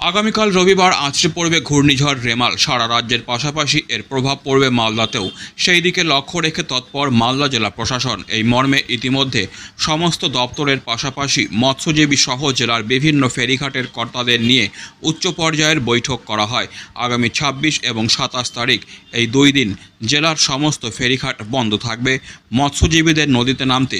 আগামীকাল রবিবার আছড়ে পড়বে ঘূর্ণিঝড় রেমাল। সারা রাজ্যের পাশাপাশি এর প্রভাব পড়বে মালদাতেও। সেই দিকে লক্ষ্য রেখে তৎপর মালদা জেলা প্রশাসন। এই মর্মে ইতিমধ্যে সমস্ত দপ্তরের পাশাপাশি মৎস্যজীবী সহ জেলার বিভিন্ন ফেরিঘাটের কর্তাদের নিয়ে উচ্চ পর্যায়ের বৈঠক করা হয়। আগামী ছাব্বিশ এবং সাতাশ তারিখ এই দুই দিন জেলার সমস্ত ফেরিঘাট বন্ধ থাকবে। মৎস্যজীবীদের নদীতে নামতে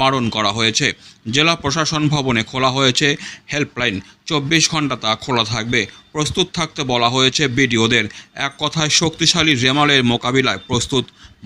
বারণ করা হয়েছে। জেলা প্রশাসন ভবনে খোলা হয়েছে হেল্পলাইন। চব্বিশ ঘণ্টা তা খোলা থাকবে। প্রস্তুত থাকতে বলা হয়েছে বিডিওদের। এক কথায় শক্তিশালী রেমালের মোকাবিলায় প্রস্তুত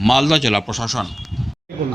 মালদা জেলা প্রশাসন।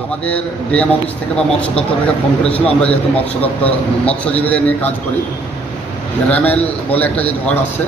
আমাদের ডিএম অফিস থেকে বা মৎস্য দপ্তর থেকে ফোন করেছিল, আমরা যেহেতু মৎস্য দপ্তর, মৎস্যজীবীদের নিয়ে কাজ করি। র্যামেল বলে একটা যে ঝড় আসছে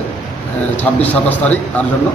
ছাব্বিশ, সাতাশ তারিখ, তার জন্য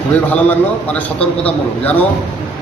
খুবই ভালো লাগল। মানে সতর্কতামূলক, যেন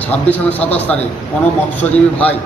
ছাব্বিশ এবং সাতাশ তারিখ কোনো মৎস্যজীবী ভাই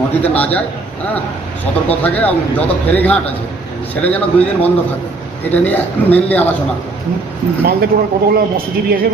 নদীতে না যায় হ্যাঁ সতর্ক থাকে এবং যত ফেরিঘাট আছে সেটা যেন দুই দিন বন্ধ থাকে। এটা নিয়ে মেনলি আলোচনা। মালদা টোটাল কতগুলো মৎস্যজীবী আছে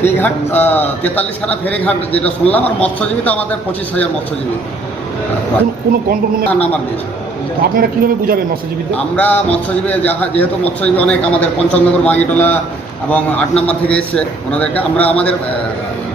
ফেরিঘাট তেতাল্লিশখানা ফেরিঘাট যেটা শুনলাম আর মৎস্যজীবী তো আমাদের পঁচিশ হাজার মৎস্যজীবী। কোনো কন্ট্রোল নাম্বার দিয়েছে আপনারা কীভাবে বুঝাবেন মৎস্যজীবীদের? আমরা মৎস্যজীবী যাহা- যেহেতু মৎস্যজীবী অনেক আমাদের পঞ্চমনগর মাগিটোলা এবং আট নম্বর থেকে এসছে ওনাদেরকে আমরা আমাদের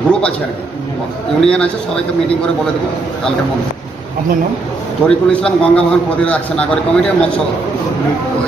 গ্রুপ আছে আর কি। ইউনিয়ন আছে সবাইকে মিটিং করে বলে দেবো কালকের মধ্যে। আপনার নাম? তরিকুল ইসলাম গঙ্গাভাগন প্রতিরোধ অ্যাকশন নাগরিক কমিটি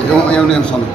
ইউ- ইউনিয়ন সমিতি।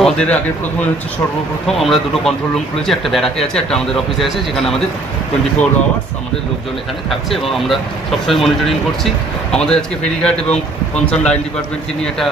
আমাদের আগে প্রথমে হচ্ছে সর্বপ্রথম আমরা দুটো কন্ট্রোল রুম খুলেছি একটা ব্যারাকে আছে একটা আমাদের অফিসে আছে যেখানে আমাদের টোয়েন্টি ফোর আওয়ার্স আমাদের লোকজন এখানে থাকছে এবং আমরা সবসময় মনিটরিং করছি। আমাদের আজকে ফেরিঘাট এবং কনসার্ন লাইন ডিপার্টমেন্টকে নিয়ে একটা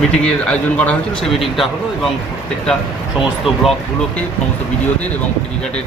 মিটিংয়ের আয়োজন করা হয়েছিল। সেই মিটিংটা হলো এবং প্রত্যেকটা সমস্ত ব্লকগুলোকে সমস্ত ভিডিওদের এবং ফেরিঘাটের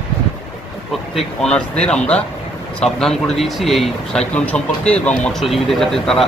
প্রত্যেক অনার্সদের আমরা সাবধান করে দিয়েছি এই সাইক্লোন সম্পর্কে এবং মৎস্যজীবীদের যাতে তারা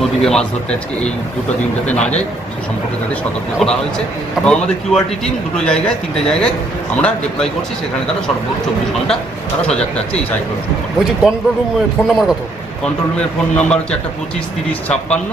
নদীতে মাছ ধরতে আজকে এই দুটো দিন যাতে না যায় সে সম্পর্কে তাদের সতর্ক করা হয়েছে। এবং আমাদের কিউআরটি টিম দুটো জায়গায় তিনটে জায়গায় আমরা ডিপ্লয় করছি সেখানে তারা সর্বোচ্চ চব্বিশ ঘণ্টা তারা সজাগ থাকছে এই সাইক্লোন বলছি কন্ট্রোল রুম ফোন নাম্বার কত? কন্ট্রোল রুমের ফোন নাম্বার হচ্ছে একটা পঁচিশ তিরিশ ছাপ্পান্ন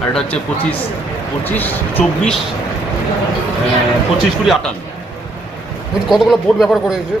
আর এটা হচ্ছে পঁচিশ পঁচিশ চব্বিশ পঁচিশ কুড়ি আটান্ন। কতগুলো বোট ব্যবহার করেছে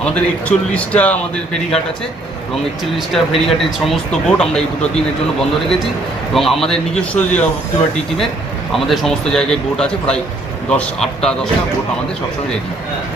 আমাদের একচল্লিশটা আমাদের ফেরিঘাট আছে এবং একচল্লিশটা ফেরিঘাটের সমস্ত বোট আমরা এই দুটো দিনের জন্য বন্ধ রেখেছি এবং আমাদের নিজস্ব যে অক্টিভার্টি টিমের আমাদের সমস্ত জায়গায় বোট আছে, প্রায় দশ আটটা দশটা বোট আমাদের সবসময় রেডি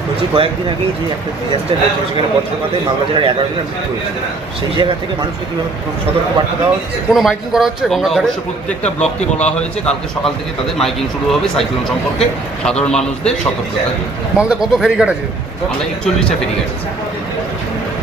বলছি কয়েকদিন আগেই যে একটা ডিজাস্টার হয়েছে সেখানে বজ্রপাতে মালদা জেলার এগারো জনের মৃত্যু হয়েছে। সেই জায়গা থেকে মানুষকে কীভাবে সতর্ক বার্তা দেওয়া হচ্ছে? কোনো মাইকিং করা হচ্ছে গঙ্গার ধারে? অবশ্য প্রত্যেকটা ব্লককে বলা হয়েছে কালকে সকাল থেকে তাদের মাইকিং শুরু হবে সাইক্লোন সম্পর্কে। সাধারণ মানুষদের সতর্ক থাকবে মালদা কত ফেরিঘাট আছে? আমরা একচল্লিশটা ফেরিঘাট আছে।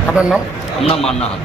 আপনার নাম? আমরা মান্না হাত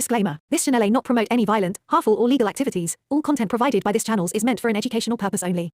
Disclaimer This channel may not promote any violent, harmful, or legal activities. All content provided by this channel is meant for an educational purpose only.